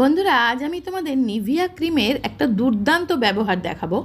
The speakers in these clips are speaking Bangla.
বন্ধুরা, আজ আমি তোমাদের নিভিয়া ক্রিমের একটা দুর্দান্ত ব্যবহার দেখাবো।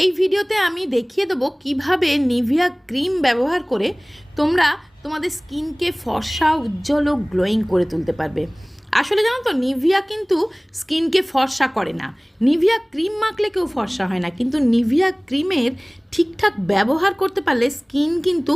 এই ভিডিওতে আমি দেখিয়ে দেবো কীভাবে নিভিয়া ক্রিম ব্যবহার করে তোমরা তোমাদের স্কিনকে ফর্সা, উজ্জ্বল ও গ্লোয়িং করে তুলতে পারবে। আসলে জানো তো, নিভিয়া কিন্তু স্কিনকে ফর্সা করে না। নিভিয়া ক্রিম মাখলে কেউ ফর্সা হয় না, কিন্তু নিভিয়া ক্রিমের ঠিকঠাক ব্যবহার করতে পারলে স্কিন কিন্তু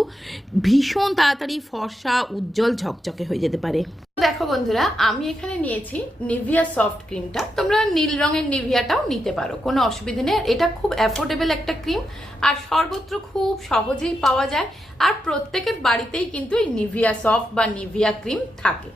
ভীষণ তাড়াতাড়ি ফর্সা, উজ্জ্বল, ঝকঝকে হয়ে যেতে পারে। দেখো বন্ধুরা, আমি এখানে নিয়েছি নিভিয়া সফট ক্রিমটা। তোমরা নীল রঙের নিভিয়াটাও নিতে পারো, কোনো অসুবিধা নেই। এটা খুব অ্যাফোর্ডেবল একটা ক্রিম, আর সর্বত্র খুব সহজেই পাওয়া যায়। আর প্রত্যেকের বাড়িতেই কিন্তু এই নিভিয়া সফট বা নিভিয়া ক্রিম থাকে।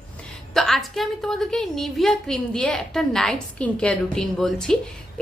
তো আজকে আমি তোমাদেরকে নিভিয়া ক্রিম দিয়ে একটা নাইট স্কিন কেয়ার রুটিন বলছি।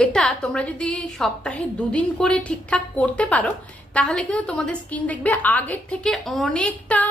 এটা তোমরা যদি সপ্তাহে দুদিন করে ঠিকঠাক করতে পারো, তাহলে কিন্তু তোমাদের স্কিন দেখবে আগের থেকে অনেকটা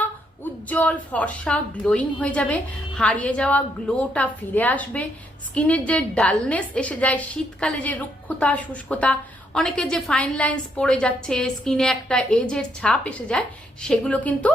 উজ্জ্বল, ফর্সা গ্লোয়িং হয়ে যাবে, হারিয়ে যাওয়া গ্লোটা ফিরে আসবে স্কিনের যে ডালনেস এসে যায়, শীতকালে যে রুক্ষতা, শুষ্কতা, অনেকের যে ফাইন লাইন্স পড়ে যাচ্ছে স্কিনে একটা এজের ছাপ এসে যায়, সেগুলো কিন্তু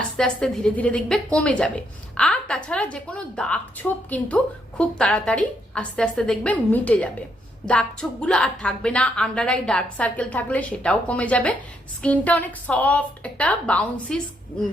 আস্তে আস্তে ধীরে ধীরে দেখবে কমে যাবে। আর তাছাড়া যে কোনো দাগ ছোপ কিন্তু খুব তাড়াতাড়ি আস্তে আস্তে দেখবে মিটে যাবে। দাগ ছোপগুলো আর থাকবে না আন্ডার আই ডার্ক সার্কেল থাকলে সেটাও কমে যাবে। স্কিনটা অনেক সফট একটা বাউন্সি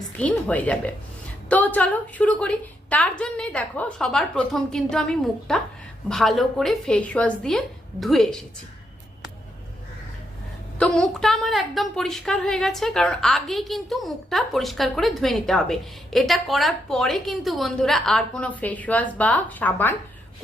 স্কিন হয়ে যাবে। তো চলো শুরু করি। তার জন্যে দেখো, সবার প্রথম কিন্তু আমি মুখটা ভালো করে ফেস ওয়াশ দিয়ে ধুয়ে এসেছি। তো মুখটা একদম পরিষ্কার হয়ে গেছে, কারণ আগেই কিন্তু মুখটা পরিষ্কার করে ধুয়ে নিতে হবে। এটা করার পরে কিন্তু বন্ধুরা আর কোনো ফেস ওয়াশ বা সাবান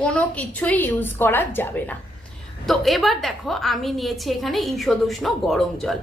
কোনো কিছুই ইউজ করা যাবে না। তো এবার দেখো, আমি নিয়েছি এখানে ঈষদুষ্ণ গরম জল।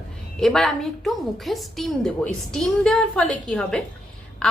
এবার আমি একটু মুখে স্টিম দেবো। এই স্টিম দেওয়ার ফলে কি হবে?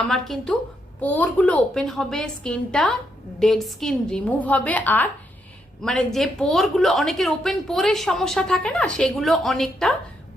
আমার কিন্তু পোরগুলো ওপেন হবে স্কিনটা ডেড স্কিন রিমুভ হবে, আর মানে যে পোরগুলো অনেকের ওপেন পোরের সমস্যা থাকে না, সেগুলো অনেকটা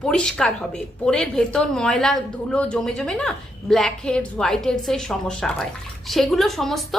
পরিষ্কার হবে। পোরের ভেতর ময়লা, ধুলো জমে জমে না ব্ল্যাক হেডস হোয়াইট হেডস এর সমস্যা হয়। সেগুলো সমস্ত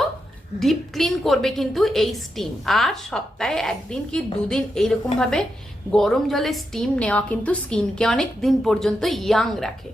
ডিপ ক্লিন করবে কিন্তু এই স্টিম আর সপ্তাহে একদিন কি দুদিন এইরকম ভাবে গরম জলে স্টিম নেওয়া কিন্তু স্কিনকে অনেক দিন পর্যন্ত ইয়াং রাখে।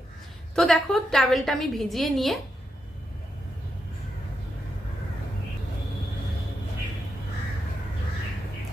তো দেখো টাওয়েলটা আমি ভিজিয়ে নিয়ে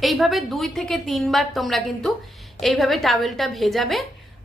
এইভাবে দুই থেকে তিনবার তোমরা কিন্তু এইভাবে টাওয়েলটা ভেজাবে।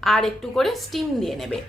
আর একটু করে স্টিম দিয়ে নেবে।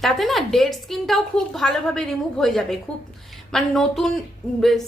তাতে না ডেড স্কিনটাও খুব ভালোভাবে রিমুভ হয়ে যাবে। খুব মানে নতুন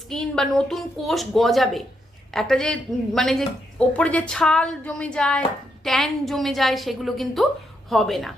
স্কিন বা নতুন কোষ গজাবে। একটা যে মানে যে ওপরে যে ছাল জমে যায় ট্যান জমে যায়, সেগুলো কিন্তু হবে না।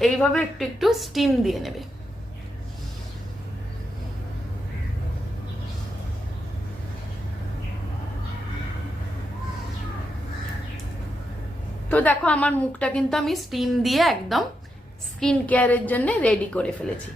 এইভাবে একটু একটু স্টিম দিয়ে নেবে। তো দেখো, আমার মুখটা কিন্তু আমি স্টিম দিয়ে একদম স্কিন কেয়ারের জন্য রেডি করে ফেলেছি।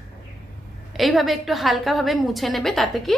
এইভাবে একটু হালকাভাবে মুছে নেবে, তাতে কি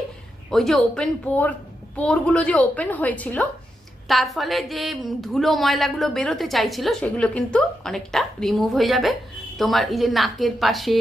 ওই যে ওপেন পোর পোরগুলো যে ওপেন হয়েছিল, তার ফলে যে ধুলো ময়লাগুলো বেরোতে চাইছিল, সেগুলো কিন্তু অনেকটা রিমুভ হয়ে যাবে। তোমার এই যে নাকের পাশে,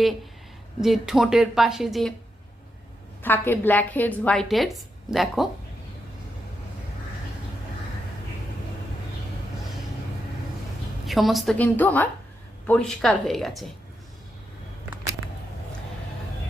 যে ঠোঁটের পাশে যে থাকে ব্ল্যাক হেডস হোয়াইট হেডস দেখো সমস্ত কিন্তু আমার পরিষ্কার হয়ে গেছে।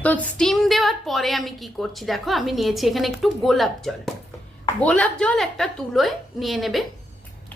তো স্টিম দেওয়ার পরে আমি কি করছি দেখো, আমি নিয়েছি এখানে একটু গোলাপ জল। গোলাপ জল একটা তুলোয় নিয়ে নেবে।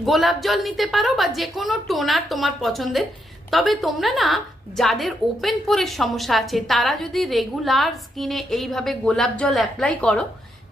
গোলাপ জল নিতে পারো বা যে কোনো টোনার তোমার পছন্দের। তবে তোমরা না, যাদের ওপেন পোরের সমস্যা আছে, তারা যদি রেগুলার স্কিনে এইভাবে গোলাপ জল অ্যাপ্লাই করো,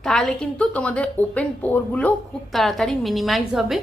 তাহলে কিন্তু তোমাদের ওপেন পোরগুলো খুব তাড়াতাড়ি মিনিমাইজ হবে।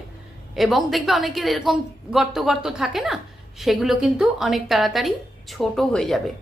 এবং দেখবে অনেকের এরকম গর্ত গর্ত থাকে না? সেগুলো কিন্তু অনেক তাড়াতাড়ি ছোট হয়ে যাবে।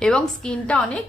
এবং স্কিনটা অনেক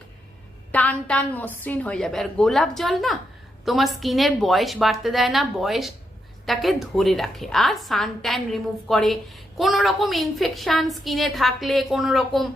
টান টান মসৃণ হয়ে যাবে। আর গোলাপ জল না, তোমার স্কিনের বয়স বাড়তে দেয় না, বয়সটাকে ধরে রাখে। আর সান ট্যান রিমুভ করে। কোনো রকম ইনফেকশান স্কিনে থাকলে, কোনো রকম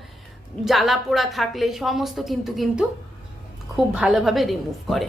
জ্বালা পোড়া থাকলে, সমস্ত কিন্তু কিন্তু খুব ভালোভাবে রিমুভ করে।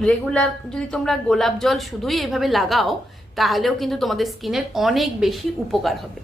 রেগুলার যদি তোমরা গোলাপ জল শুধুই এভাবে লাগাও তাহলেও কিন্তু তোমাদের স্কিনের অনেক বেশি উপকার হবে।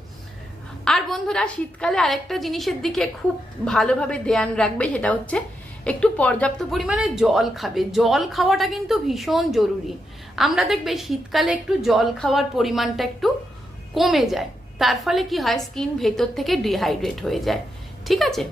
আর বন্ধুরা, শীতকালে আরেকটা জিনিসের দিকে খুব ভালোভাবে ধ্যান রাখবে, সেটা হচ্ছে একটু পর্যাপ্ত পরিমাণে জল খাবে। জল খাওয়াটা কিন্তু ভীষণ জরুরি। আমরা দেখবে শীতকালে একটু জল খাওয়ার পরিমাণটা একটু কমে যায়। তার ফলে কি হয়? স্কিন ভেতর থেকে ডিহাইড্রেট হয়ে যায়। ঠিক আছে?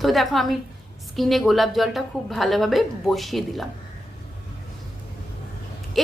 তো দেখো, আমি স্কিনে গোলাপ জলটা খুব ভালোভাবে বসিয়ে দিলাম।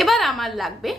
এবার আমার লাগবে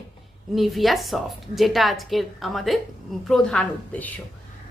নিভিয়া সফট, যেটা আজকের আমাদের প্রধান উদ্দেশ্য।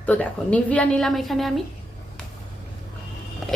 তো দেখো, নিভিয়া নিলাম এখানে আমি।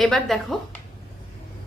এবার দেখো,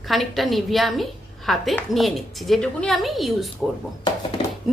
খানিকটা নিভিয়া আমি হাতে নিয়ে নিচ্ছি, যেটুকুনি আমি ইউজ করব।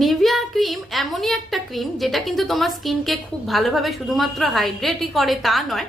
নিভিয়া ক্রিম এমনই একটা ক্রিম, যেটা কিন্তু তোমার স্কিনকে খুব ভালোভাবে শুধুমাত্র হাইড্রেটই করে, তা নয়,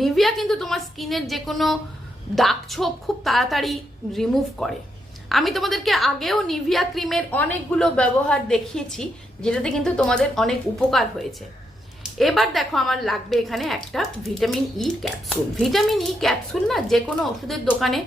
নিভিয়া কিন্তু তোমার স্কিনের যে কোনো দাগ ছোপ খুব তাড়াতাড়ি রিমুভ করে। আমি তোমাদেরকে আগেও নিভিয়া ক্রিমের অনেকগুলো ব্যবহার দেখিয়েছি, যেটাতে কিন্তু তোমাদের অনেক উপকার হয়েছে। এবার দেখো আমার লাগবে এখানে একটা vitamin E capsule. Vitamin E capsule না যে কোনো ওষুধের দোকানে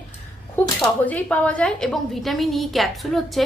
খুব সহজেই পাওয়া যায়, এবং ভিটামিন ই ক্যাপসুল হচ্ছে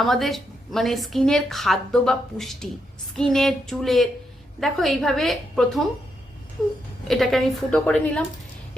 আমাদের মানে স্কিনের খাদ্য বা পুষ্টি, স্কিনের, চুলের। দেখো এইভাবে প্রথম এটাকে আমি ফুটো করে নিলাম।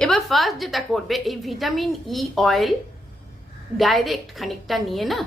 এবার ফার্স্ট যেটা করবে, এই ভিটামিন ই অয়েল ডাইরেক্ট খানিকটা নিয়ে না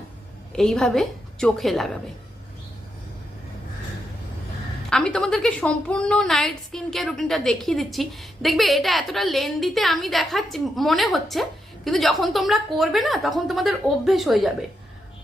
এইভাবে চোখে লাগাবে। আমি তোমাদেরকে সম্পূর্ণ নাইট স্কিন কেয়ার রুটিনটা দেখিয়ে দিচ্ছি। দেখবে এটা এতটা লেন্দিতে আমি দেখাচ্ছি, মনে হচ্ছে, কিন্তু যখন তোমরা করবে না, তখন তোমাদের অভ্যেস হয়ে যাবে।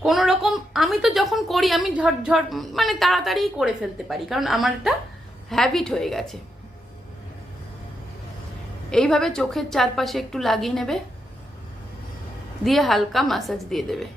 কোনো রকম আমি তো যখন করি, আমি ঝট ঝট মানে তাড়াতাড়ি করে ফেলতে পারি, কারণ আমার একটা হ্যাবিট হয়ে গেছে। এইভাবে চোখের চারপাশে একটু লাগিয়ে নেবে। দিয়ে হালকা মাসাজ দিয়ে দেবে।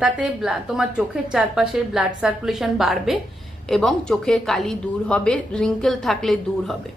তাতে তোমার চোখের চারপাশের ব্লাড সার্কুলেশন বাড়বে এবং চোখের কালি দূর হবে রিঙ্কেল থাকলে দূর হবে।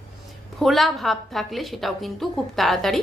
ফোলা ভাব থাকলে সেটাও কিন্তু খুব তাড়াতাড়ি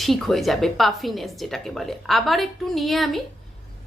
ঠিক হয়ে যাবে পাফিনেস যেটাকে বলে। আবার একটু নিয়ে আমি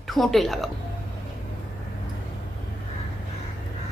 ঠোঁটে লাগাবো।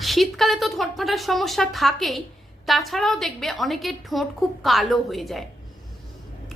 শীতকালে তো ঠোঁট ফাটার সমস্যা থাকেই, তাছাড়াও দেখবে অনেকের ঠোঁট খুব কালো হয়ে যায়।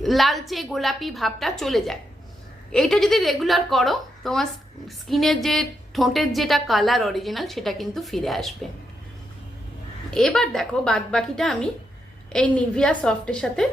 লালচে গোলাপি ভাবটা চলে যায়। এইটা যদি রেগুলার করো, তোমার স্কিনের যে, ঠোঁটের যেটা কালার অরিজিনাল সেটা কিন্তু ফিরে আসবে। এবার দেখো বাদ বাকিটা আমি এই নিভিয়া সফটের সাথে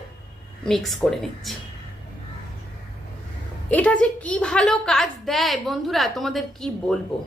মিক্স করে নিচ্ছি। এটা যে কি ভালো কাজ দেয় বন্ধুরা, তোমাদের কি বলব?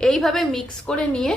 এইভাবে মিক্স করে নিয়ে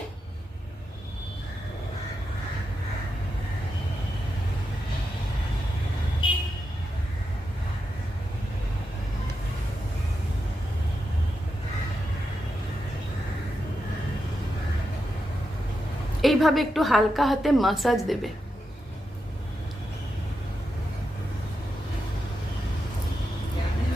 এইভাবে একটু হালকা হাতে মাসাজ দেবে।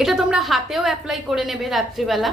এটা তোমরা হাতেও অ্যাপ্লাই করে নেবে রাত্রিবেলা।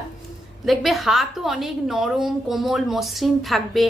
দেখবে হাতও অনেক নরম, কোমল, মসৃণ থাকবে।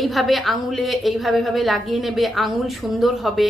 এইভাবে আঙুলে, এইভাবে ভাবে লাগিয়ে নেবে। আঙুল সুন্দর হবে,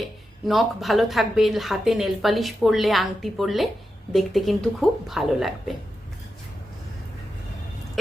নখ ভালো থাকবে, হাতে নেল পালিশ পরলে, আংটি পরলে। দেখতে কিন্তু খুব ভালো লাগবে।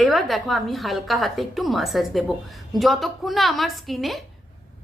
এবার দেখো আমি হালকা হাতে একটু মাসাজ দেব। যতক্ষণ না আমার স্কিনে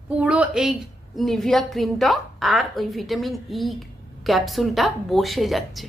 পুরো এই নিভিয়া ক্রিমটা আর ওই ভিটামিন ই ক্যাপসুলটা বসে যাচ্ছে।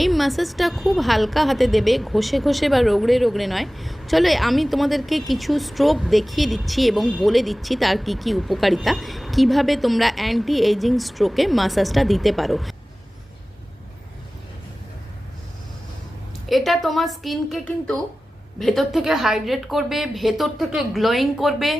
এই মাসাজটা খুব হালকা হাতে দেবে, ঘষে ঘষে বা রোগড়ে রোগড়ে নয়। চলো আমি তোমাদেরকে কিছু স্ট্রোক দেখিয়ে দিচ্ছি এবং বলে দিচ্ছি তার কি কি উপকারিতা। কীভাবে তোমরা অ্যান্টি এজিং স্ট্রোকে মাসাজটা দিতে পারো? এটা তোমার স্কিনকে কিন্তু ভেতর থেকে হাইড্রেট করবে, ভেতর থেকে গ্লোয়িং করবে।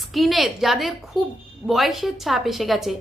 স্কিনে যাদের খুব বয়সের ছাপ এসে গেছে,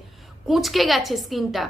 কুঁচকে গেছে স্কিনটা,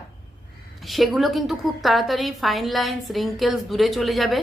সেগুলো কিন্তু খুব তাড়াতাড়ি ফাইন লাইন্স রিঙ্কেলস দূরে চলে যাবে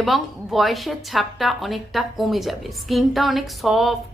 এবং বয়সের ছাপটা অনেকটা কমে যাবে। স্কিনটা অনেক সফট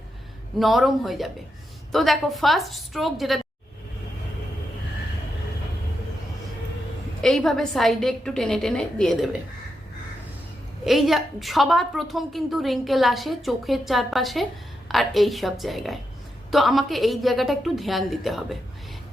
নরম হয়ে যাবে। তো দেখো ফার্স্ট স্ট্রোক যেটা এইভাবে সাইডে একটু টেনে টেনে দিয়ে দেবে। এই যা, সবার প্রথম কিন্তু রিঙ্কেল আসে চোখের চারপাশে আর এই সব জায়গায়। তো আমাকে এই জায়গাটা একটু ধ্যান দিতে হবে।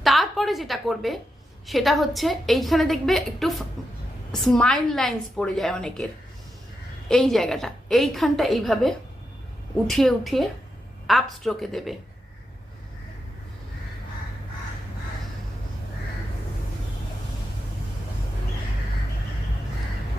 তারপরে যেটা করবে, সেটা হচ্ছে এইখানে দেখবে একটু স্মাইল লাইন্স পড়ে যায় অনেকের। এই জায়গাটা, এইখানটা এইভাবে উঠিয়ে উঠিয়ে আপ স্ট্রোকে দেবে।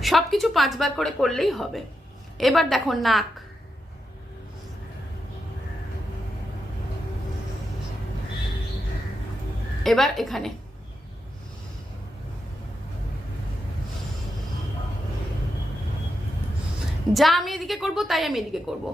সব কিছু পাঁচবার করে করলেই হবে। এবার দেখো নাক। এবার এখানে। যা আমি এদিকে করব, তাই আমি এদিকে করব।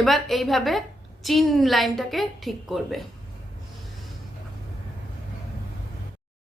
এবার এইভাবে চিন লাইনটাকে ঠিক করবে।